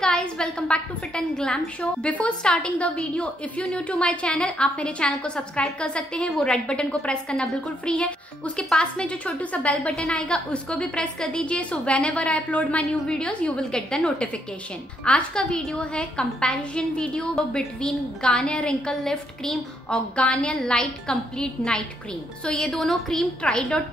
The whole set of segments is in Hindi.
guys welcome back to fit and glam show before starting the video, if you new to my channel, आप मेरे चैनल को सब्सक्राइब कर सकते हैं। वो रेड बटन को प्रेस करना बिल्कुल फ्री है। उसके पास में जो छोटू सा बेल बटन आएगा, उसको भी प्रेस कर दीजिए। So whenever I upload my new videos you will get the notification आज का वीडियो है comparison video between Garnier wrinkle lift cream और Garnier light complete night cream so ये दोनों क्रीम ट्राइड और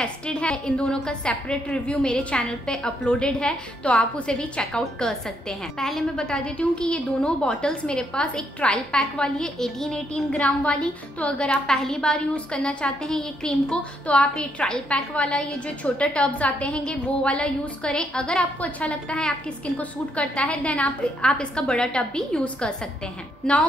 टेस्टेड है। इन दोनों का सेपरेट रिव्यू मेरे चैनल पे अपलोडेड है। तो आप उसे भी चेकआउट कर सकते हैं। पहले मैं बता देती हूँ कि ये दोनों बॉटल्स मेरे पास एक ट्रायल पैक वाली है 18 18 ग्राम वाली। तो अगर आप पहली बार यूज़ करना चाहते हैं ये क्रीम को तो आप ये ट्रायल पैक वाला ये जो छोटे टब्स आते हैं वो वाला यूज़ करें। अगर आपको अच्छा लगता है, आपकी स्किन को सूट करता है देन आप आप इसका बड़ा टब भी यूज़ कर सकते हैं। नाउ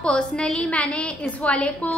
पर्सनली मैंने इस वाले को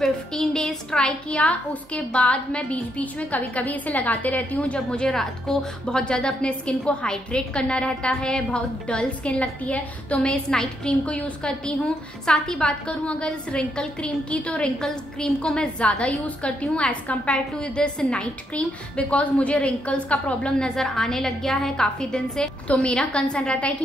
15 डेज़ ट्राई किया। उसके बाद मैं बीच बीच में कभी कभी इसे लगाते रहती हूँ, जब मुझे रात को बहुत ज़्यादा अपने स्किन को हाइड्रेट करना रहता है, बहुत डल स्किन लगती है तो मैं इस नाइट क्रीम को यूज़ करती हूँ। साथ ही बात करूँ अगर इस रिंकल क्रीम की तो रिंकल क्रीम को मैं ज़्यादा यूज़ करती हूँ as compare to this night cream because मुझे रिंकल्स का प्रॉब्लम नज़र आने लग गया है काफ़ी दिन से। तो मेरा कंसर्न रहता है कि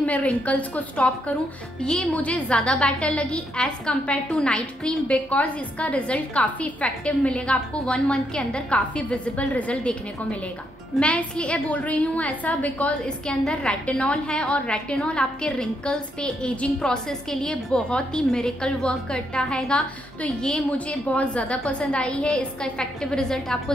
मैं रिंकल्स को स्टॉप करूँ। ये मुझे ज़्यादा बेटर लगी as compare to night cream because इसका रिज़ल्ट काफ़ी इफ़ेक्टिव मिलेगा। आपको वन मंथ के अंदर काफ़ी विजिबल रिज़ल्ट देखने को मिलेगा। मैं इसलिए बोल रही हूँ ऐसा बिकॉज़ इसके अंदर रेटिनॉल है और रेटिनॉल आपके रिंकल्स पे एजिंग प्रोसेस के लिए बहुत ही मेरिकल वर्क करता हैगा। तो ये मुझे बहुत ज़्यादा पसंद आई है। इसका इफ़ेक्टिव रिज़ल्ट आपको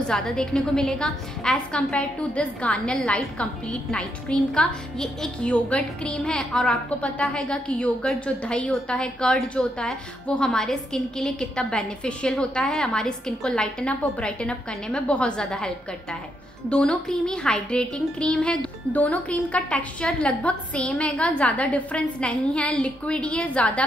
ज़्यादा देखने को मिलेगा। As compare to this Garnier light complete night cream का ये एक योगर्ट क्रीम है और आपको पता हैगा कि योगर्ट जो दही होता है कर्ड जो होता है, वो हमारे स्किन के लिए कितना बेनिफिशियल होता है। हमारी स्किन को लाइटन अप और ब्राइटन अप करने में बहुत ज़्यादा हेल्प करता है। दोनों क्रीम ही हाइड्रेटिंग क्रीम है। दोनों क्रीम का टेक्सचर लगभग सेम हैगा, ज़्यादा डिफरेंस नहीं है। लिक्विड ही है ज़्यादा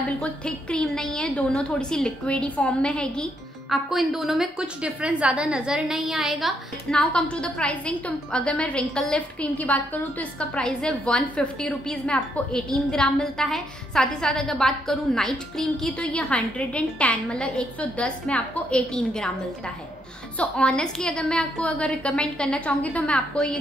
बिल्कुल थिक क्रीम नहीं है। दोनों थोड़ी सी लिक्विडी फॉर्म में हैगी। आपको इन दोनों में कुछ डिफरेंस ज़्यादा नज़र नहीं आएगा। Now come to the pricing तो अगर मैं रिंकल लिफ्ट क्रीम की बात करूँ तो इसका प्राइस है वन फिफ्टी में आपको 18 ग्राम मिलता है। साथ ही साथ अगर बात करूँ नाइट क्रीम की तो ये हंड्रेड एंड टेन मतलब एक सौ दस में आपको एटीन ग्राम मिलता है। सो so, ऑनेस्टली अगर मैं आपको अगर रिकमेंड करना चाहूँगी तो मैं आपको ये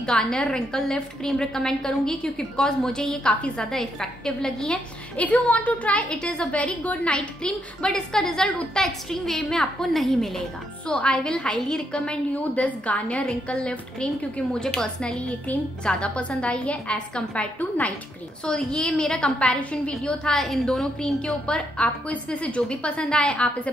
Garnier wrinkle lift cream recommend करूँगी क्योंकि बिकॉज़ मुझे ये काफ़ी ज़्यादा इफ़ेक्टिव लगी है। If you want to try it is a very good night cream but इसका रिज़ल्ट उतना एक्सट्रीम वे में आपको नहीं मिलेगा। So I will highly recommend you this Garnier wrinkle lift cream क्योंकि मुझे पर्सनली ये क्रीम ज़्यादा पसंद आई है as compare to night cream so ये मेरा कंपेरिजन वीडियो था इन दोनों क्रीम के ऊपर। आपको इसमें से जो भी पसंद आए, आप इसे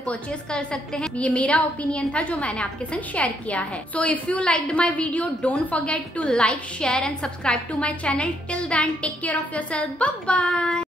परचेज कर सकते हैं। ये मेरा ओपिनियन था जो मैंने आपके संग शेयर किया है। So if you like my video don't forget to like share and subscribe to my channel till then take care of yourself bye